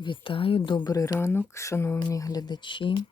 Вітаю, добрий ранок, шановні глядачі.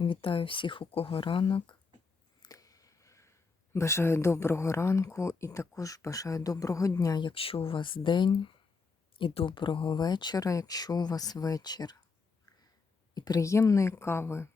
Вітаю всіх, у кого ранок. Бажаю доброго ранку і також бажаю доброго дня, якщо у вас день, і доброго вечора, якщо у вас вечір. І приємної кави.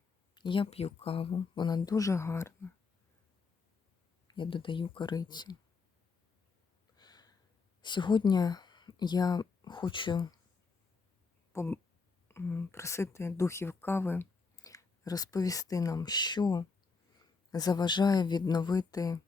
Я п'ю каву, вона дуже гарна. Я додаю корицю. Сьогодні я хочу пом- м, просити духів кави розповісти нам, що заважає відновити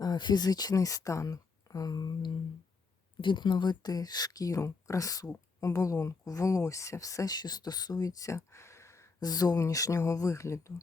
е, фізичний стан, ем, відновити шкіру, красу, оболонку, волосся, все, що стосується зовнішнього вигляду.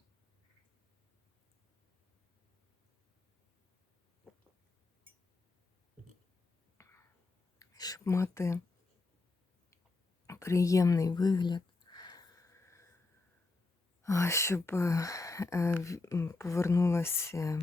Щоб мати приємний вигляд, щоб е, е, повернулася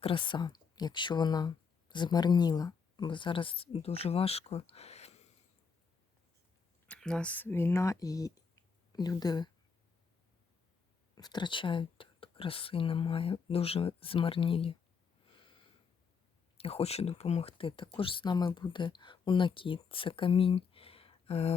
краса, якщо вона змарніла. Бо зараз дуже важко. У нас війна і люди втрачають от краси, немає, дуже змарнілі. Я хочу допомогти. Також з нами буде Унакіт, це камінь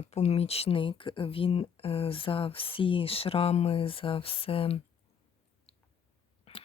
помічник. Він е, за всі шрами, за все,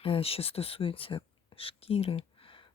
е, що стосується шкіри,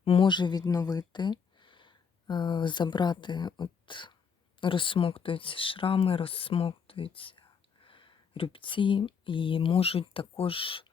може відновити, е, забрати, от розсмоктуються шрами, розсмоктуються рубці і можуть також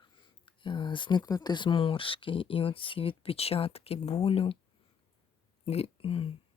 е, зникнути зморшки і оці відпечатки болю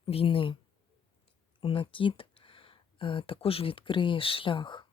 війни. Унакіт е, також відкриє шлях.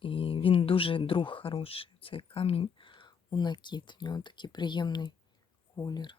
І він дуже друг хороший. Цей камінь. У нього такий приємний колір.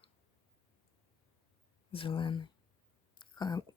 Зелений.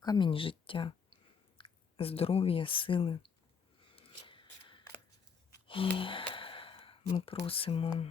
Камінь життя, здоров'я, сили. І ми просимо,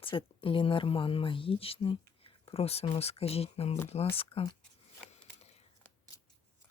це Лінарман магічний. Просимо, скажіть нам, будь ласка,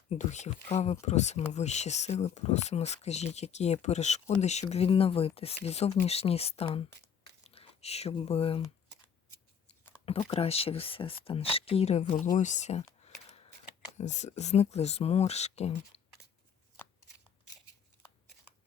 духів кави, просимо вищі сили, просимо, скажіть, які є перешкоди, щоб відновити свій зовнішній стан, щоб е, покращився стан шкіри, волосся, зникли зморшки,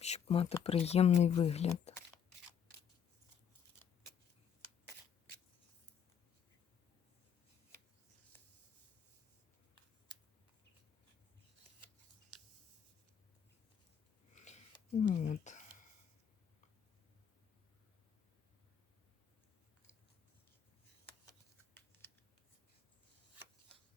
щоб мати приємний вигляд. Ну.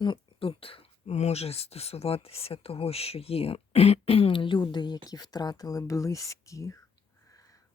Ну, тут може стосуватися того, що є люди, які втратили близьких,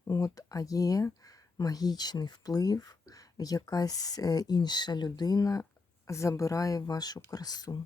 от, а є магічний вплив, якась е, інша людина забирає вашу красу.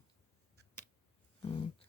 От.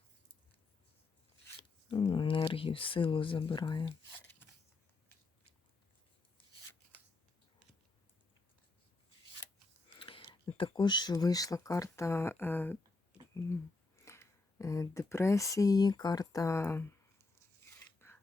Ну, енергію, силу забирає. Також вийшла карта е, е, депресії, карта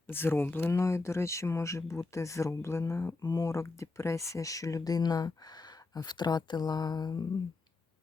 зробленої, до речі, може бути зроблена морок, депресія, що людина е, втратила,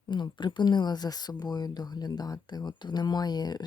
ну, припинила за собою доглядати. От немає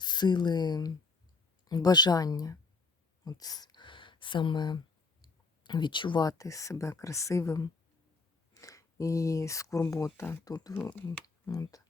сили бажання. От саме відчувати себе красивим і скорбота. Тут от,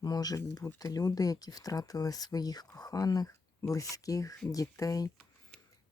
можуть бути люди, які втратили своїх коханих, близьких, дітей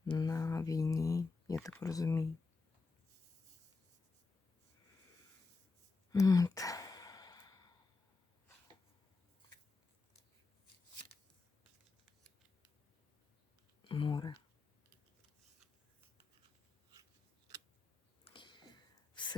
на війні, я так розумію. От. Море.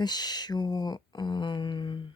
Все, що ем,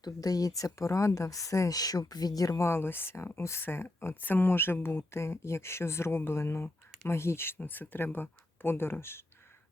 тут дається порада, все, щоб відірвалося, усе. Це може бути, якщо зроблено магічно, це треба подорож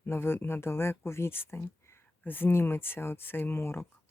на, на далеку відстань, зніметься оцей морок.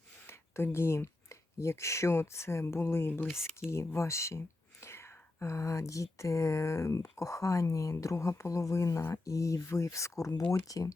Тоді якщо це були близькі ваші діти, кохані, друга половина, і ви в скорботі,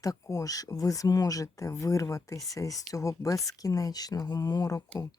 також ви зможете вирватися із цього безкінечного мороку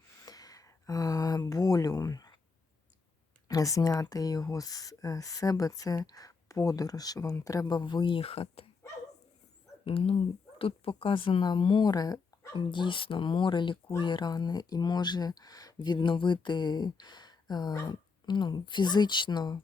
болю, зняти його з е, себе. Це подорож, вам треба виїхати. Ну, тут показано море, дійсно, море лікує рани і може відновити е, ну, фізично,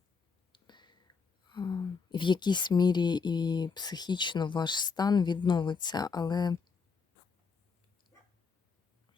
в якійсь мірі і психічно ваш стан відновиться, але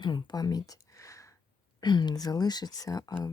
ну, пам'ять залишиться, а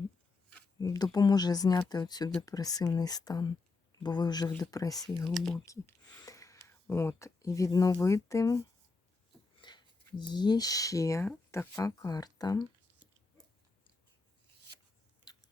допоможе зняти оцю депресивний стан, бо ви вже в депресії глибокій. От, і відновити є ще така карта,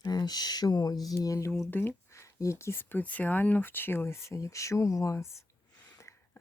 е, що є люди, які спеціально вчилися. Якщо у вас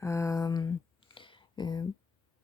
ем, е,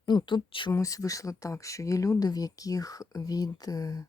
ну, тут чомусь вийшло так, що є люди, в яких від е,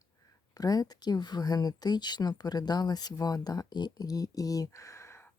предків генетично передалась вада, і, і, і,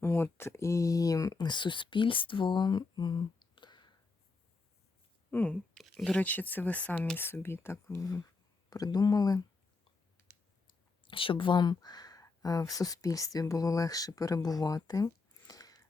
от, і суспільство. Ну, до речі, це ви самі собі так придумали, щоб вам е, в суспільстві було легше перебувати.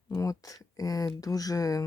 От, е, дуже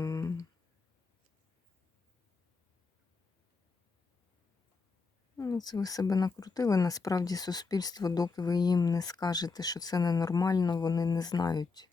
ну, це ви себе накрутили. Насправді, суспільство, доки ви їм не скажете, що це ненормально, вони не знають.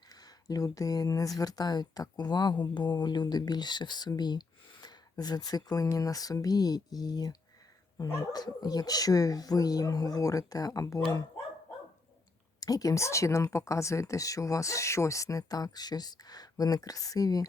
Люди не звертають так увагу, бо люди більше в собі зациклені на собі, і от, якщо ви їм говорите або якимсь чином показуєте, що у вас щось не так, щось ви некрасиві,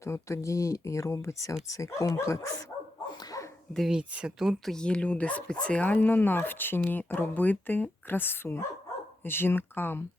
то тоді і робиться оцей комплекс. Дивіться, тут є люди спеціально навчені робити красу жінкам.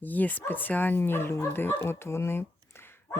Є спеціальні люди, от вони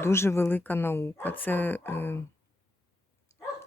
дуже велика наука. Це е,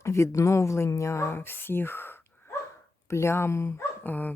відновлення всіх плям. Е,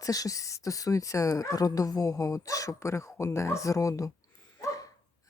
це щось стосується родового, от що переходить з роду.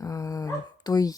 Е, той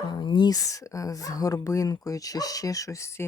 е, ніс е, з горбинкою чи ще щось.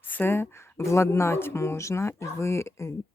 Це владнать можна, і ви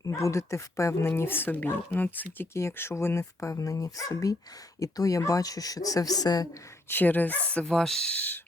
будете впевнені в собі. Ну, це тільки якщо ви не впевнені в собі. І то я бачу, що це все через ваш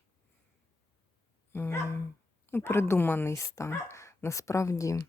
ну, придуманий стан. Насправді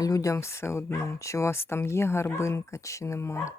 людям все одно, чи у вас там є гарбинка, чи нема.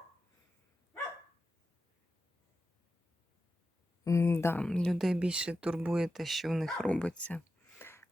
Да, людей більше турбує те, що в них робиться.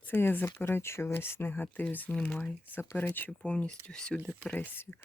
Це я заперечую весь негатив знімаю. Заперечую повністю всю депресію.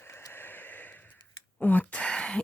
От.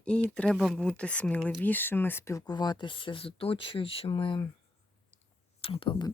І треба бути сміливішими, спілкуватися з оточуючими,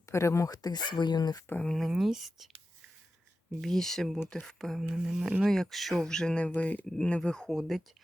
перемогти свою невпевненість, більше бути впевненими. Ну, якщо вже не, ви, не виходить,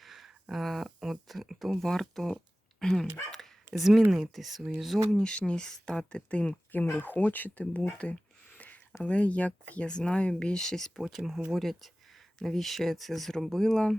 а, от, то варто змінити свою зовнішність, стати тим, ким ви хочете бути. Але, як я знаю, більшість потім говорять, навіщо я це зробила.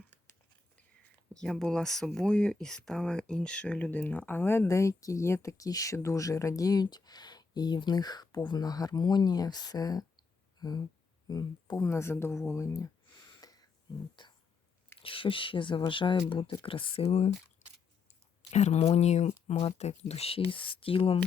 Я була собою і стала іншою людиною. Але деякі є такі, що дуже радіють, і в них повна гармонія, все е, повне задоволення. От. Що ще заважає бути красивою, гармонію мати в душі з тілом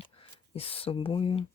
і з собою?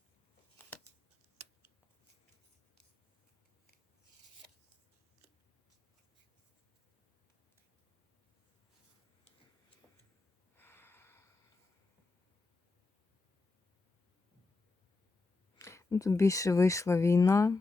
Ну, Тут більше вийшла війна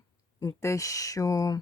те, що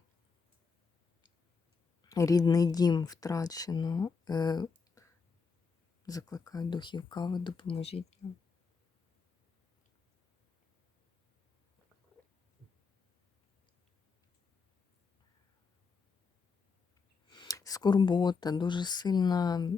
рідний дім втрачено. Е, Закликаю духів кави, допоможіть нам. Скорбота, дуже сильна,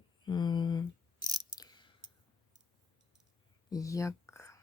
як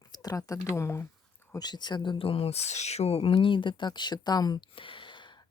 втрата дому. Хочеться додому. Що мені йде так, що там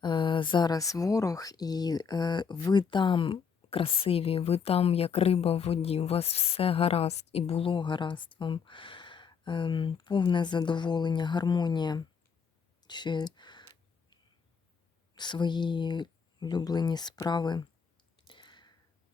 е, зараз ворог, і е, ви там красиві, ви там як риба в воді, у вас все гаразд і було гаразд. Вам ем, повне задоволення, гармонія чи свої улюблені справи.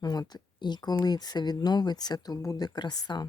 От. І коли це відновиться, то буде краса.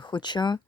Хоча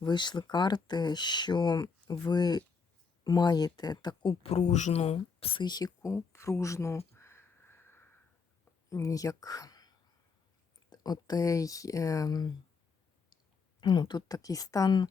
вийшли карти, що ви маєте таку пружну психіку, пружну, як отей, ем, ну, тут такий стан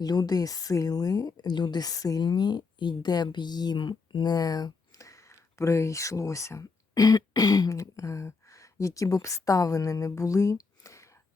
люди сили, люди сильні, і де б їм не прийшлося, е, які б обставини не були,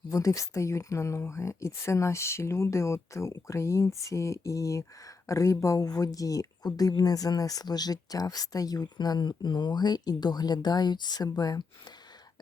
вони встають на ноги. І це наші люди, от українці і риба у воді, куди б не занесло життя, встають на ноги і доглядають себе,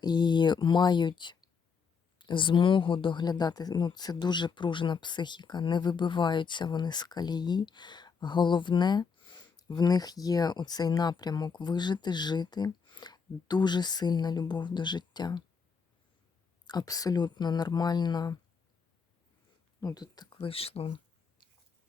і мають змогу доглядати. Ну, це дуже пружна психіка, не вибиваються вони з калії. Головне, в них є оцей напрямок вижити, жити, дуже сильна любов до життя. Абсолютно нормальна. Ну, тут так вийшло.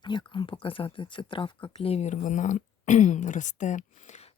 Як вам показати, це травка клевір, вона росте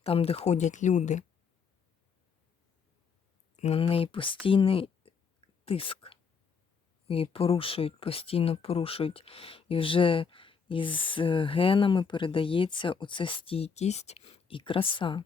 там, де ходять люди. На неї постійний тиск. І порушують, постійно порушують. І вже із е, генами передається оця стійкість і краса,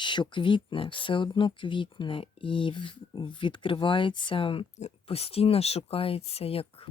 що квітне, все одно квітне, і відкривається, постійно шукається як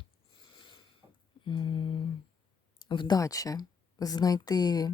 вдача знайти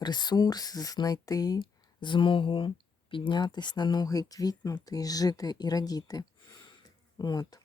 ресурс, знайти змогу піднятися на ноги квітнути, жити, і радіти. От.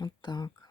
От так.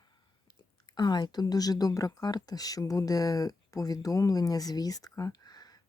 А, і тут дуже добра карта, що буде повідомлення, звістка,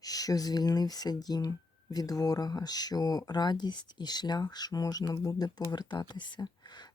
що звільнився дім від ворога, що радість і шлях, що можна буде повертатися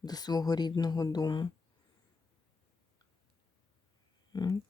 до свого рідного дому.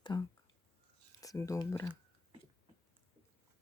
Так, це добре.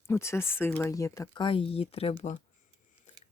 Оце сила є така, її треба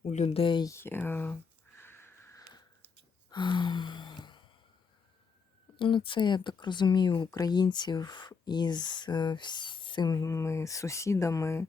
у людей. Е, Ну, це, я так розумію, українців із е, всіми сусідами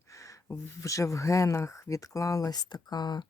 вже в генах відклалась така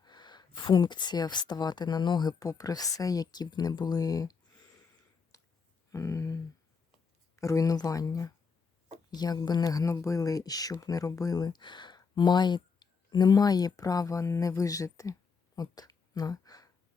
функція вставати на ноги попри все, які б не були руйнування. Як би не гнобили і що б не робили, має, не права не вижити. От на,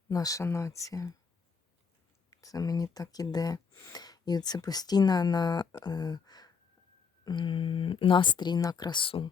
наша нація. Це мені так іде. І це постійно на, е, настрій на красу.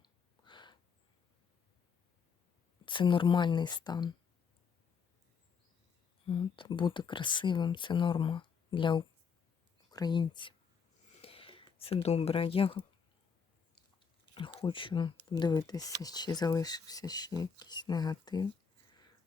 Це нормальний стан. От, бути красивим це норма для українців. Це добре. Я хочу подивитися, чи залишився ще якийсь негатив.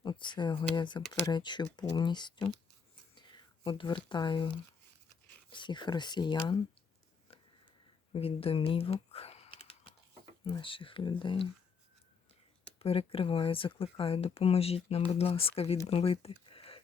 Оцього я заперечую повністю. Одвертаю всіх росіян від домівок наших людей. Перекриваю, закликаю, допоможіть нам, будь ласка, відновити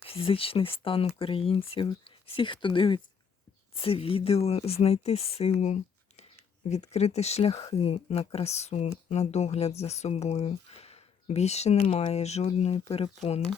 фізичний стан українців, всіх, хто дивиться це відео, знайти силу, відкрити шляхи на красу, на догляд за собою. Більше немає жодної перепони.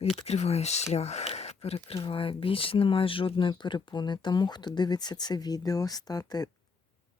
Відкриваю шлях, перекриваю. Більше немає жодної перепони. Тому, хто дивиться це відео, стати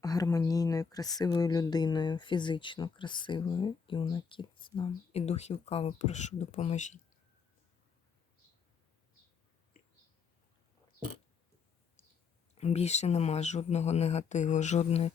гармонійною, красивою людиною, фізично красивою. І унакіт з нами. І духів кави, прошу, допоможіть. Більше нема жодного негативу, жодної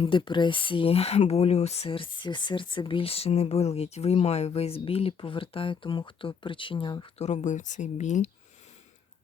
депресії, болю у серці. Серце більше не болить. Виймаю весь біль і повертаю тому, хто причиняв, хто робив цей біль.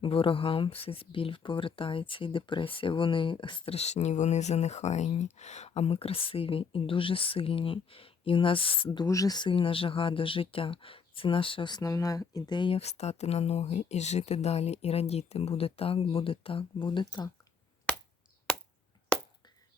Ворогам все біль повертається і депресія. Вони страшні, вони занехайні. А ми красиві і дуже сильні. І в нас дуже сильна жага до життя. Це наша основна ідея встати на ноги і жити далі, і радіти. Буде так, буде так, буде так.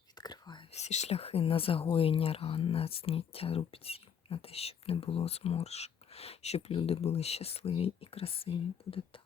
Відкриваю всі шляхи на загоєння ран, на зняття рубців, на те, щоб не було зморшок, щоб люди були щасливі і красиві. Буде так.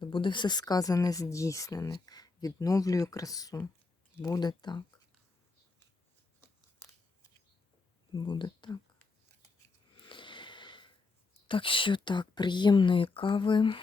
Буде все сказане, здійснене. Відновлюю красу. Буде так. Буде так. Так що так, приємної кави.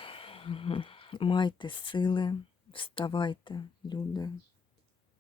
Майте сили, вставайте, люди,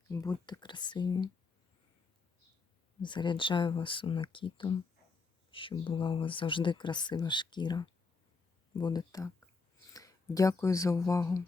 будьте красиві. Заряджаю вас унакітом, щоб була у вас завжди красива шкіра. Буде так. Дякую за увагу.